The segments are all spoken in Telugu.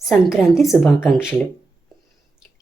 సంక్రాంతి శుభాకాంక్షలు.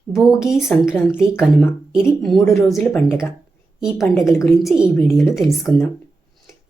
భోగి సంక్రాంతి కనుమ ఇది మూడు రోజుల పండగ. ఈ పండగల గురించి ఈ వీడియోలో తెలుసుకుందాం.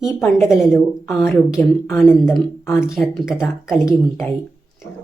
ఈ పండగలలో ఆరోగ్యం ఆనందం ఆధ్యాత్మికత కలిగి ఉంటాయి.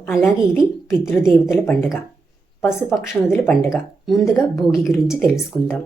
అలాగే ఇది పితృదేవతల పండగ పశుపక్షాదుల పండగ. ముందుగా భోగి గురించి తెలుసుకుందాం.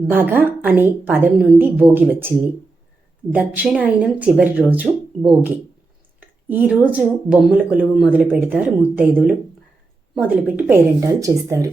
భగ అనే పదం నుండి భోగి వచ్చింది. దక్షిణాయనం చివరి రోజు భోగి. ఈరోజు బొమ్మల కొలువు మొదలు పెడతారు ముత్తైదువులు మొదలుపెట్టి పేరెంటాలు చేస్తారు.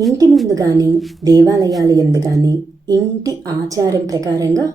ఇంటి ముందు కానీ దేవాలయాల ఎందు కానీ ఇంటి ఆచారం ప్రకారంగా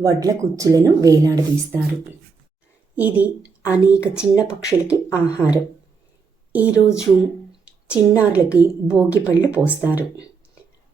వడ్ల కుచ్చులను వేలాడదీస్తారు. ఇది అనేక చిన్న పక్షులకి ఆహారం. ఈరోజు చిన్నారులకి భోగిపళ్ళు పోస్తారు.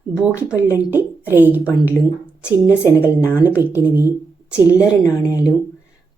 భోగిపళ్ళంటే అంటే రేగి పండ్లు చిన్న శనగలు నానబెట్టినవి చిల్లర నాణ్యాలు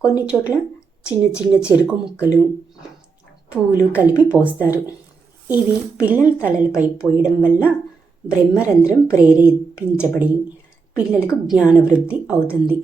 కొన్ని చోట్ల చిన్న చిన్న చెరుకు ముక్కలు పూలు కలిపి పోస్తారు. ఇవి పిల్లల తలలపై పోయడం వల్ల బ్రహ్మరంధ్రం ప్రేరేపించబడి పిల్లలకు జ్ఞానవృద్ధి అవుతుంది.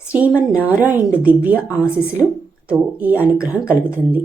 శ్రీమన్నారాయణుడు దివ్య ఆశీస్సులతో ఈ అనుగ్రహం కలుగుతుంది.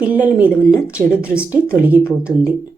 పిల్లల మీద ఉన్న చెడు దృష్టి తొలగిపోతుంది.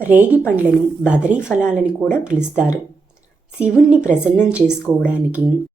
రేగి పండ్లను బదరీ ఫలాలని కూడా పిలుస్తారు. శివుణ్ణి ప్రసన్నం చేసుకోవడానికి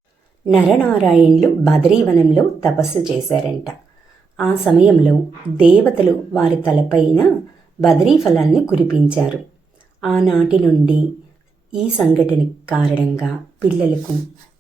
నరనారాయణులు బదరీవనంలో తపస్సు చేశారంట. ఆ సమయంలో దేవతలు వారి తలపైన బదరీ ఫలాన్ని కురిపించారు. ఆనాటి నుండి ఈ సంఘటన కారణంగా పిల్లలకు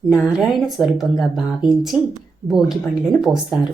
నారాయణ స్వరూపంగా భావించి భోగి పండ్లను పోస్తారు.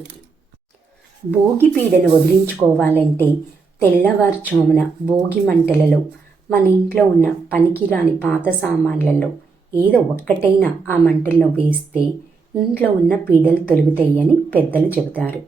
భోగి పీడను వదిలించుకోవాలంటే తెల్లవారుజామున భోగి మంటలలో మన ఇంట్లో ఉన్న పనికిరాని పాత సామాన్లలో ఏదో ఒక్కటైనా ఆ మంటల్లో వేస్తే ఇంట్లో ఉన్న పీడలు తొలుగుతాయని పెద్దలు చెబుతారు.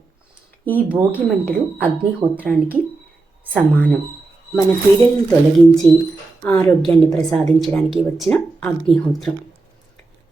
ఈ భోగి మంటలు అగ్నిహోత్రానికి సమానం. మన పీడలను తొలగించి ఆరోగ్యాన్ని ప్రసాదించడానికి వచ్చిన అగ్నిహోత్రం.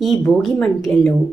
ఈ భోగి మంటలలో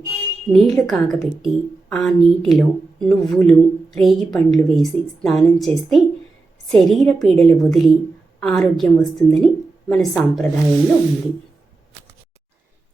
నీళ్ళు కాగబెట్టి ఆ నీటిలో నువ్వులు రేగి పండ్లు వేసి స్నానం చేస్తే శరీర పీడలు వదిలి ఆరోగ్యం వస్తుందని మన సాంప్రదాయంలో ఉంది.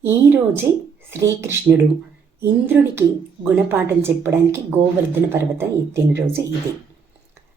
ఈరోజే శ్రీకృష్ణుడు ఇంద్రునికి గుణపాఠం చెప్పడానికి గోవర్ధన పర్వతం ఎత్తిన రోజు ఇది.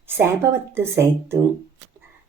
శాపవత్తు సేత్తు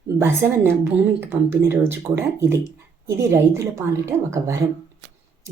బసవన్న భూమికి పంపిన రోజు కూడా ఇది. ఇది రైతుల పాలిట ఒక వరం.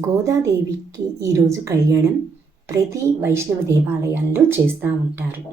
గోదాదేవికి ఈరోజు కళ్యాణం ప్రతి వైష్ణవ దేవాలయాల్లో చేస్తూ ఉంటారు.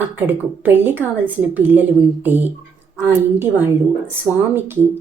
అక్కడకు పెళ్ళి కావలసిన పిల్లలు ఉంటే ఆ ఇంటి వాళ్ళు స్వామికి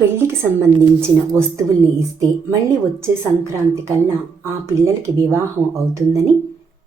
పెళ్ళికి సంబంధించిన వస్తువుల్ని ఇస్తే మళ్ళీ వచ్చే సంక్రాంతి కల్లా ఆ పిల్లలకి వివాహం అవుతుందని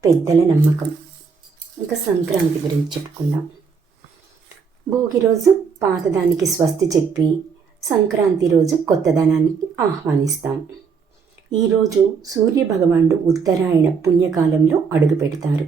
పెద్దల నమ్మకం. ఇంకా సంక్రాంతి గురించి చెప్పుకుందాం. భోగి రోజు పాతదానికి స్వస్తి చెప్పి సంక్రాంతి రోజు కొత్తదనానికి ఆహ్వానిస్తాం. ఈరోజు సూర్య భగవానుడు ఉత్తరాయణ పుణ్యకాలంలో అడుగు పెడతారు.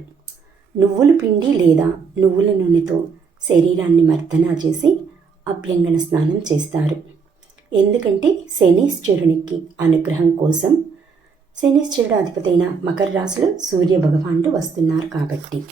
నువ్వుల పిండి లేదా నువ్వుల నూనెతో శరీరాన్ని మర్దనా చేసి అభ్యంగన స్నానం చేస్తారు. ఎందుకంటే శనీశ్వరునికి అనుగ్రహం కోసం శనీశ్వరుడు అధిపతైన మకర రాశిలో సూర్య భగవానుడు వస్తున్నారు కాబట్టి.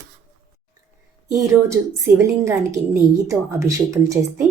ఈరోజు శివలింగానికి నెయ్యితో అభిషేకం చేస్తే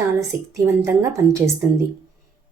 చాలా శక్తివంతంగా పనిచేస్తుంది.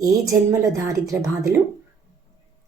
ఏ జన్మల దారిద్ర బాధలు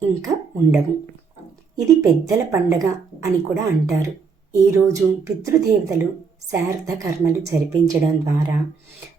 ఇంకా ఉండవు. ఇది పెద్దల పండగ అని కూడా అంటారు. ఈరోజు పితృదేవతలు శార్థ కర్మలు జరిపించడం ద్వారా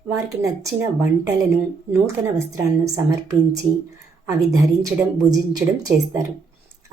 వారికి నచ్చిన వంటలను నూతన వస్త్రాలను సమర్పించి అవి ధరించడం భుజించడం చేస్తారు.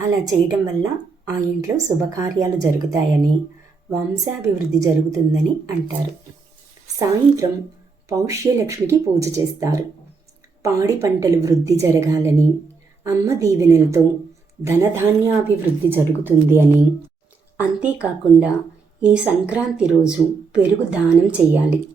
అలా చేయడం వల్ల ఆ ఇంట్లో శుభకార్యాలు జరుగుతాయని వంశాభివృద్ధి జరుగుతుందని అంటారు. సాయంత్రం పౌష్యలక్ష్మికి పూజ చేస్తారు. పాడి పంటలు వృద్ధి జరగాలని అమ్మ దీవెనలతో ధనధాన్యాభివృద్ధి జరుగుతుంది అని. అంతేకాకుండా ఈ సంక్రాంతి రోజు పెరుగు దానం చేయాలి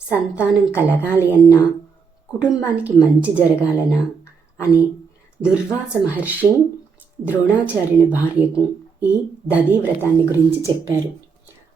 సంతానం కలగాలి అన్నా కుటుంబానికి మంచి జరగాలనా అని దుర్వాస మహర్షి ద్రోణాచార్యుని భార్యకు ఈ దదీ వ్రతాన్ని గురించి చెప్పారు.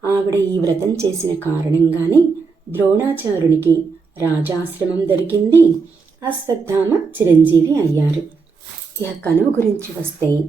ఆవిడ ఈ వ్రతం చేసిన కారణంగానే ద్రోణాచార్యునికి రాజాశ్రమం దొరికింది. అశ్వత్థామ చిరంజీవి అయ్యారు. ఇక కనువు గురించి వస్తే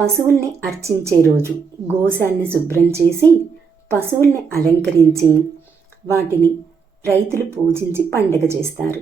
పశువుల్ని అర్చించే రోజు గోశాలని శుభ్రం చేసి పశువుల్ని అలంకరించి వాటిని రైతులు పూజించి పండగ చేస్తారు.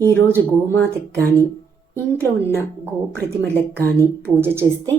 ఈరోజు గోమాతకు కానీ ఇంట్లో ఉన్న గోప్రతిమలకు కానీ పూజ చేస్తే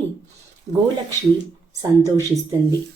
గోలక్ష్మి సంతోషిస్తుంది.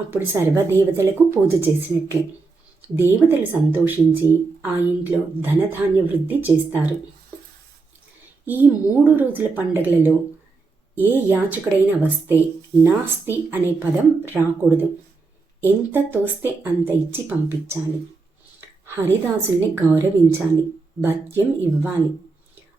అప్పుడు సర్వదేవతలకు పూజ చేసినట్లే. దేవతలు సంతోషించి ఆ ఇంట్లో ధనధాన్య వృద్ధి చేస్తారు. ఈ మూడు రోజుల పండగలలో ఏ యాచకుడైనా వస్తే నాస్తి అనే పదం రాకూడదు. ఎంత తోస్తే అంత ఇచ్చి పంపించాలి. హరిదాసుల్ని గౌరవించాలి. భత్యం ఇవ్వాలి.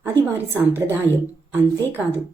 అది వారి సాంప్రదాయం. అంతేకాదు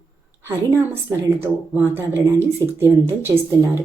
హరినామస్మరణతో వాతావరణాన్ని శక్తివంతం చేస్తున్నారు.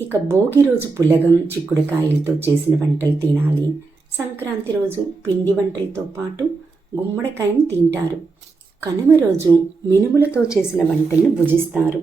ఇక భోగి రోజు పులగం చిక్కుడుకాయలతో చేసిన వంటలు తినాలి. సంక్రాంతి రోజు పిండి వంటలతో పాటు గుమ్మడికాయని తింటారు. కనుమ రోజు మినుములతో చేసిన వంటల్ని భుజిస్తారు.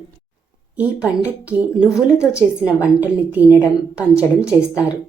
ఈ పండక్కి నువ్వులతో చేసిన వంటల్ని తినడం పంచడం చేస్తారు.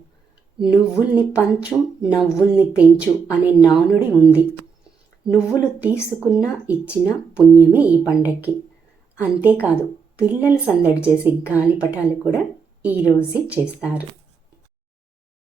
నువ్వుల్ని పంచు నవ్వుల్ని పెంచు అనే నానుడి ఉంది. నువ్వులు తీసుకున్న ఇచ్చిన పుణ్యమే ఈ పండక్కి. అంతేకాదు పిల్లలు సందడి చేసి గాలిపటాలు కూడా ఈరోజే చేస్తారు.